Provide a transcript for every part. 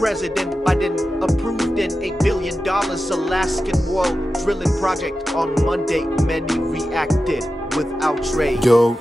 President Biden approved an $8 billion Alaskan oil drilling project on Monday. Many reacted with outrage. Yo,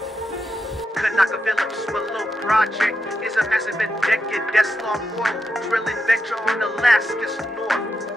ConocoPhillips Willow project is a massive and decade-long oil drilling venture on Alaska's north.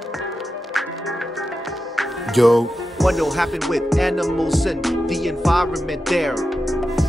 yo, What'll happen with animals and the environment there?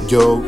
yo,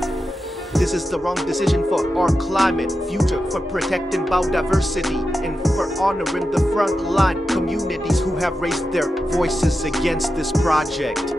This is the wrong decision for our climate, future for protecting biodiversity, and for honoring the frontline communities who have raised their voices against this project.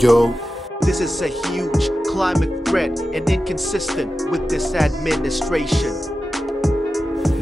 yo, This is a huge climate threat and inconsistent with this administration.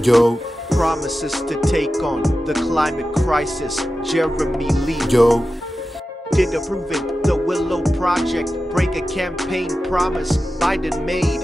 yo, Promises to take on the climate crisis. Jeremy Lee yo, did approving the Willow Project break a campaign promise Biden made.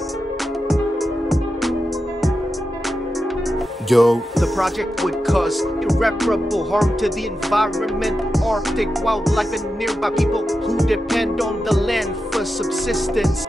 yo, The project would cause irreparable harm to the environment, Arctic wildlife, and nearby people who depend on the land for subsistence.